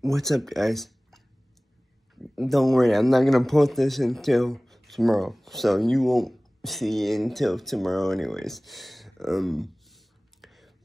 What's up, guys? Don't worry, I'm not gonna post this until tomorrow, so you won't see it until tomorrow, anyways. Um,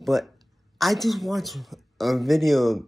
but I just watched a video,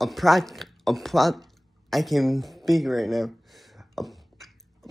a prod, a prod. I can speak right now. A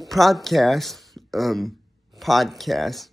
podcast, um, podcast,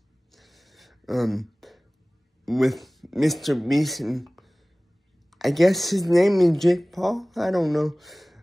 um, with Mr. Beast and I guess his name is Jake Paul. I don't know.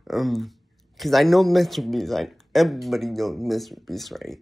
Um, cause I know Mr. Beast. Like everybody knows Mr. Beast, right?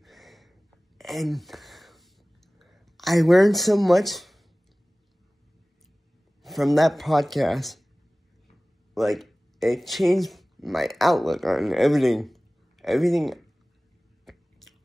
And I learned so much from that podcast. Like it changed my outlook on everything, everything,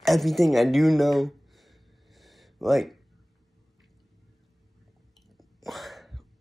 everything I do know. Like,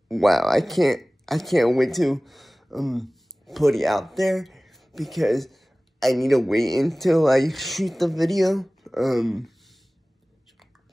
wow, I can't I can't wait to um, put it out there because I need to wait until I shoot the video. Um,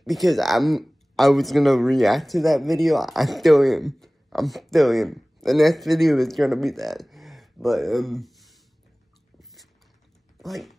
because I'm I was gonna react to that video. I still am. I'm still am. The next video is gonna be that. But um like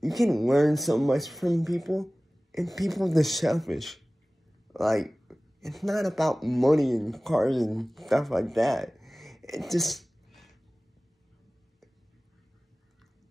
you can learn so much from people and people are selfish. Like it's not about money and cars and stuff like that. It just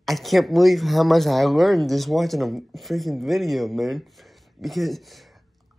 I can't believe how much I learned just watching a freaking video, man. Because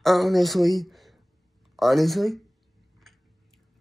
honestly, honestly,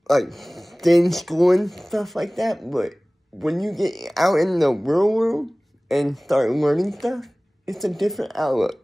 like stay school and stuff like that, but when you get out in the real world and start learning stuff, it's a different outlook.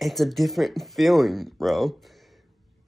It's a different feeling, bro.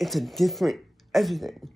It's a different everything.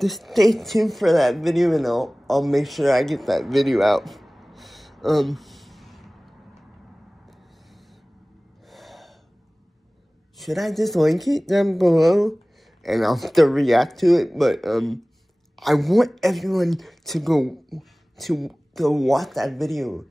Just stay tuned for that video and I'll, I'll make sure I get that video out. Um, should I just link it down below and I'll still react to it? But um, I want everyone to go to to watch that video,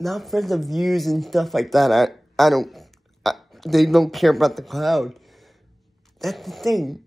not for the views and stuff like that. I I don't they don't care about the cloud. That's the thing.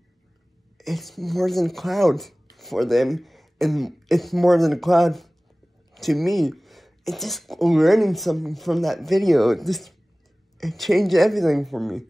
It's more than cloud for them, and it's more than a cloud to me. It's just learning something from that video. It just it changed everything for me.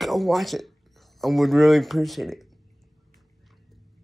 Go watch it. I would really appreciate it.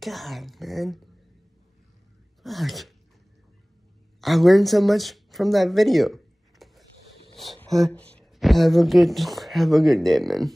God, man. Fuck. I learned so much from that video. Have a good have a good day, man.